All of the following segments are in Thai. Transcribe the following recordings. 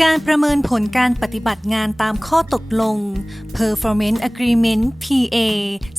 การประเมินผลการปฏิบัติงานตามข้อตกลง Performance Agreement PA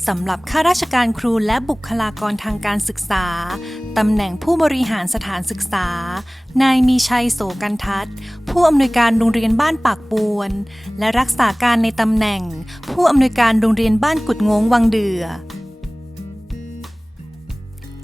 สำหรับข้าราชการครูและบุคลากรทางการศึกษา ตำแหน่งผู้บริหารสถานศึกษา นายมีชัยโสกันทัศน์ ผู้อำนวยการโรงเรียนบ้านปากปวนและรักษาการในตำแหน่ง ผู้อำนวยการโรงเรียนบ้านกุดงงวังเดือ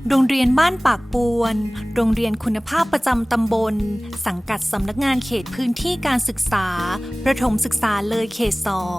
โรงเรียนบ้านปากปวน โรงเรียนคุณภาพประจำตำบล สังกัดสำนักงานเขตพื้นที่การศึกษา ประถมศึกษาเลยเขต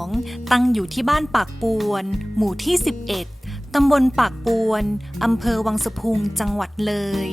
2ตั้งอยู่ที่บ้านปากปวน หมู่ที่ 11ตำบลปากปวน อำเภอวังสะพุง จังหวัดเลย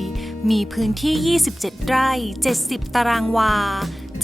มีพื้นที่ 27 ไร่ 70 ตารางวา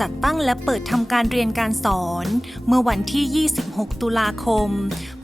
จัดตั้งและเปิดทำการเรียนการสอน เมื่อวันที่ 26 ตุลาคม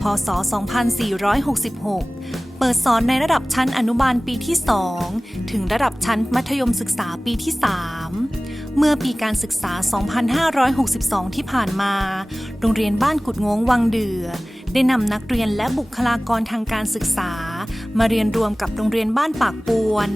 พศ 2466 เปิดสอนในระดับ ชั้นอนุบาลปีที่ 2 ถึงระดับชั้นมัธยมศึกษาปีที่ 3 เมื่อปีการศึกษา 2562 ที่ผ่านมา โรงเรียนบ้านกุดงวงวังเดือ ได้นำนักเรียนและบุคลากรทางการศึกษา มาเรียนรวมกับโรงเรียนบ้านปากปวน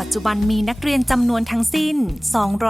ปัจจุบันมีนักเรียนจำนวนทั้งสิ้น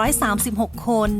236 คน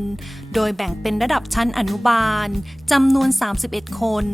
โดยแบ่งเป็นระดับชั้นอนุบาลจำนวน 31 คน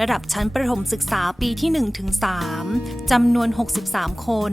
ระดับชั้นประถมศึกษาปีที่1ถึง3จำนวน 63 คน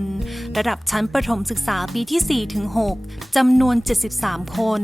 ระดับชั้นประถมศึกษาปีที่4ถึง6จำนวน 73 คน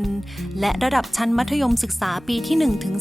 และระดับชั้นมัธยมศึกษาปีที่1ถึง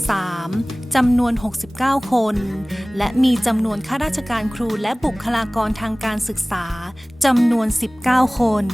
3จำนวน 69 คน และมีจำนวนข้าราชการครูและบุคลากรทางการศึกษา จำนวน 19 คน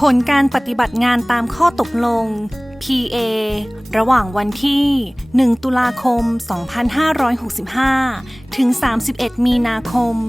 ผลการปฏิบัติงานตามข้อตกลง PA ระหว่างวันที่ 1 ตุลาคม 2565 ถึง 31 มีนาคม 2566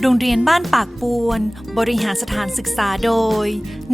โรงเรียนบ้านปากปวน บริหารสถานศึกษาโดย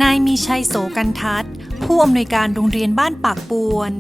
นายมีชัยโสกันทัศน์ ผู้อำนวยการโรงเรียนบ้านปากปวน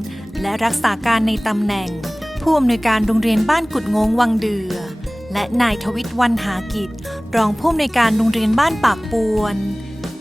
และรักษาการในตำแหน่ง ผู้อำนวยการโรงเรียนบ้านกุดงงวังเดือ และนายทวิทย์วันหากิจ รองผู้อำนวยการโรงเรียนบ้านปากปวน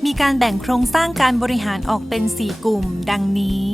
มีการแบ่งโครงสร้างการบริหารออกเป็น 4 กลุ่ม ดังนี้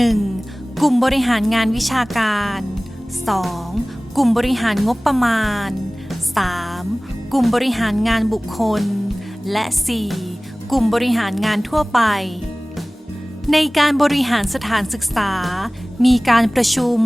1. กลุ่มบริหารงานวิชาการ 2. กลุ่มบริหารงบประมาณ 3. กลุ่มบริหารงานบุคคล และ 4. กลุ่มบริหารงานทั่วไป ในการบริหารสถานศึกษา มีการประชุม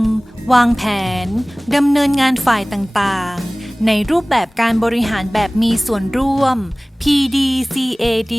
วางแผนดำเนินงานฝ่ายต่างๆ ในรูปแบบการบริหารแบบมีส่วนร่วม PDCAD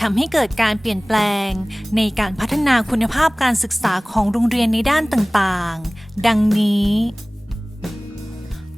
ทำให้เกิดการเปลี่ยนแปลง ในการพัฒนาคุณภาพการศึกษาของโรงเรียนในด้านต่างๆ ดังนี้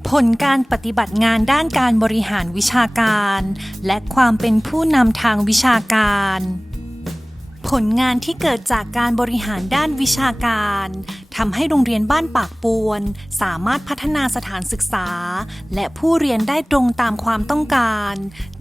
ผลการปฏิบัติงานด้านการบริหารวิชาการ และความเป็นผู้นำทางวิชาการ ผลงานที่เกิดจากการบริหารด้านวิชาการทำให้โรงเรียนบ้านปากปวน สามารถพัฒนาสถานศึกษา และผู้เรียนได้ตรงตามความต้องการ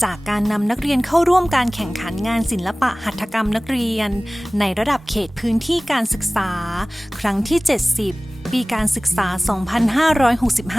จากการนำนักเรียนเข้าร่วมการแข่งขันงานศิลปะหัตถกรรมนักเรียน ในระดับเขตพื้นที่การศึกษา ครั้งที่ 70 ปีการศึกษา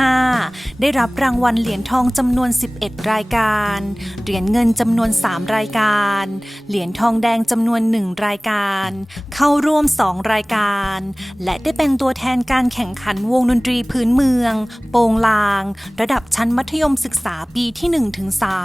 2565 ได้รับรางวัลเหรียญทองจำนวน 11 รายการ เหรียญเงินจำนวน 3 รายการ เหรียญทองแดงจำนวน 1 รายการ เข้าร่วม 2 รายการ และได้เป็นตัวแทนการแข่งขันวงดนตรีพื้นเมือง โปงลาง ระดับชั้นมัธยมศึกษาปีที่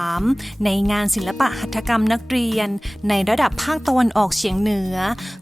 1-3 ในงานศิลปะหัตถกรรมนักเรียน ในระดับภาคตะวันออกเฉียงเหนือ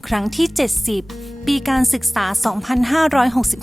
ครั้งที่ 70 ปีการศึกษา 2565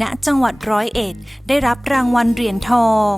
ณ จังหวัดร้อยเอ็ด ได้รับรางวัลเหรียญทอง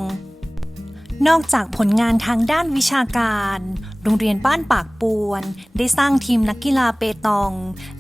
นอกจากผลงานทางด้านวิชาการ โรงเรียนบ้านปากปวน ได้สร้างทีมนักกีฬาเปตอง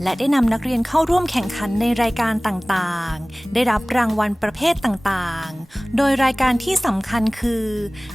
และได้นำนักเรียนเข้าร่วมแข่งขันในรายการต่างๆ ได้รับรางวัลประเภทต่างๆ โดยรายการที่สำคัญคือ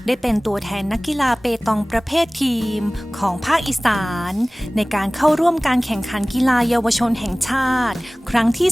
ได้เป็นตัวแทนนักกีฬาเปตองประเภททีมของภาคอีสาน ในการเข้าร่วมการแข่งขันกีฬาเยาวชนแห่งชาติ ครั้งที่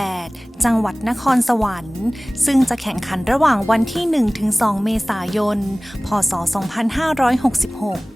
38 จังหวัดนครสวรรค์ ซึ่งจะแข่งขันระหว่างวันที่ 1-2 เมษายน พศ 2566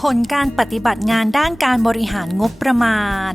ผลการปฏิบัติงานด้านการบริหารงบประมาณ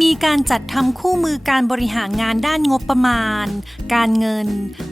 มีการจัดทำคู่มือการบริหารงานด้านงบประมาณ การเงิน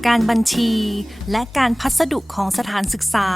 การบัญชี และการพัสดุของสถานศึกษา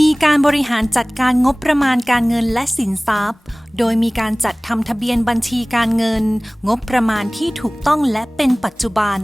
มีการบริหารจัดการงบประมาณการเงินและสินทรัพย์ โดยมีการจัดทำทะเบียนบัญชีการเงิน งบประมาณที่ถูกต้องและเป็นปัจจุบัน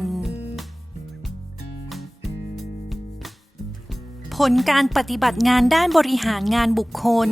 ผลการปฏิบัติงานด้านบริหารงานบุคคล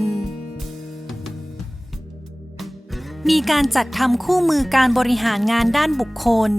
มีการจัดทำคู่มือการบริหารงานด้านบุคคล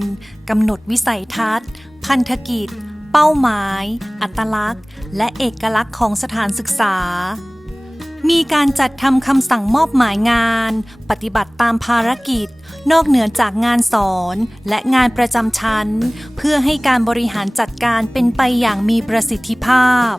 กำหนดวิสัยทัศน์ พันธกิจ เป้าหมาย อัตลักษณ์ และเอกลักษณ์ของสถานศึกษา มีการจัดทำคำสั่งมอบหมายงาน ปฏิบัติตามภารกิจ นอกเหนือจากงานสอน และงานประจำชั้น เพื่อให้การบริหารจัดการเป็นไปอย่างมีประสิทธิภาพ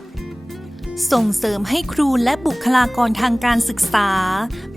ส่งเสริมให้ครูและบุคลากรทางการศึกษา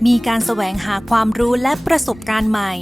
มีการแสวงหาความรู้และประสบการณ์ใหม่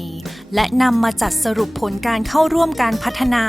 และนำมาจัดสรุปผลการเข้าร่วมการพัฒนา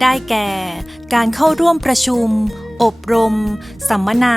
ได้แก่ การเข้าร่วมประชุม อบรม สัมมนา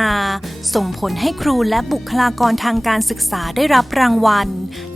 ส่งผลให้ครูและบุคลากรทางการศึกษาได้รับรางวัล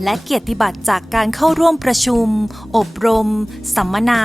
และเกียรติบัตรจากการเข้าร่วมประชุม อบรม สัมมนา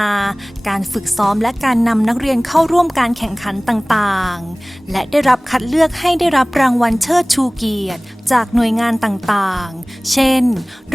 การฝึกซ้อมและการนำนักเรียนเข้าร่วมการแข่งขันต่างๆ และได้รับคัดเลือกให้ได้รับรางวัลเชิดชูเกียรติ จากหน่วยงานต่างๆ เช่น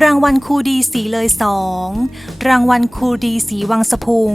รางวัลครูดีสีเลยสองรางวัลครูดีสีวังสะพุง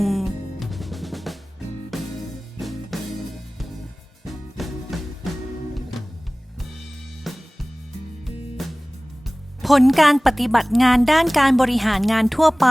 ผลการปฏิบัติงานด้านการบริหารงานทั่วไป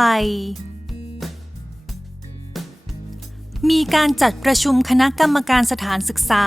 มีการจัดประชุมคณะกรรมการสถานศึกษา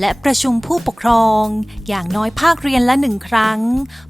และประชุมผู้ปกครอง อย่างน้อยภาคเรียนละหนึ่งครั้ง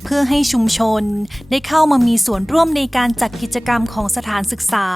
เพื่อให้ชุมชนได้เข้ามามีส่วนร่วมในการจัดกิจกรรมของสถานศึกษา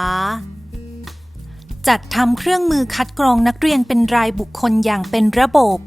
จัดทำเครื่องมือคัดกรองนักเรียนเป็นรายบุคคลอย่างเป็นระบบ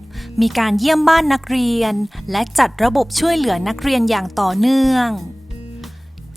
มีการเยี่ยมบ้านนักเรียน และจัดระบบช่วยเหลือนักเรียนอย่างต่อเนื่อง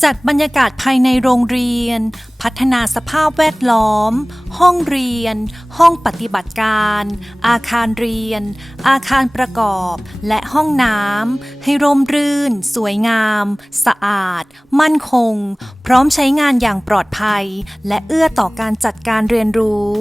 จัดบรรยากาศภายในโรงเรียน พัฒนาสภาพแวดล้อม ห้องเรียน ห้องปฏิบัติการ อาคารเรียน อาคารประกอบ และห้องน้ำให้ร่มรื่น สวยงาม สะอาด มั่นคง พร้อมใช้งานอย่างปลอดภัย และเอื้อต่อการจัดการเรียนรู้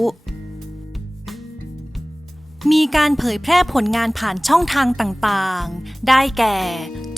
มีการเผยแพร่ผลงานผ่านช่องทางต่างๆ ได้แก่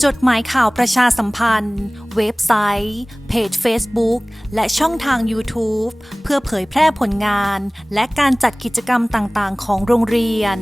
จดหมายข่าวประชาสัมพันธ์ เว็บไซต์ เพจ Facebook และช่องทาง YouTube เพื่อเผยแพร่ผลงาน และการจัดกิจกรรมต่างๆ ของโรงเรียน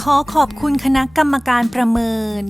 ขอขอบคุณคณะกรรมการประเมิน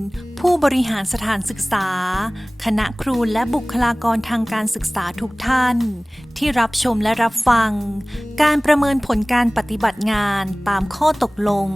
ผู้บริหารสถานศึกษา คณะครูและบุคลากรทางการศึกษาทุกท่าน ที่รับชมและรับฟัง การประเมินผลการปฏิบัติงานตามข้อตกลง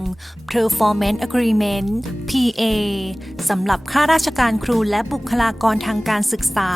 Performance Agreement PA สำหรับข้าราชการครูและบุคลากรทางการศึกษา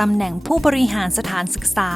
ตำแหน่งผู้บริหารสถานศึกษา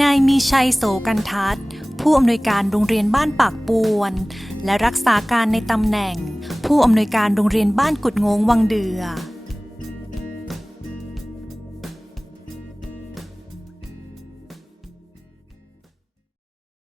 นายมีชัยโสกันทัศผู้อำนวยการโรงเรียนบ้านปากปวน และรักษาการในตำแหน่ง ผู้อำนวยการโรงเรียนบ้านกุดงงวังเดือ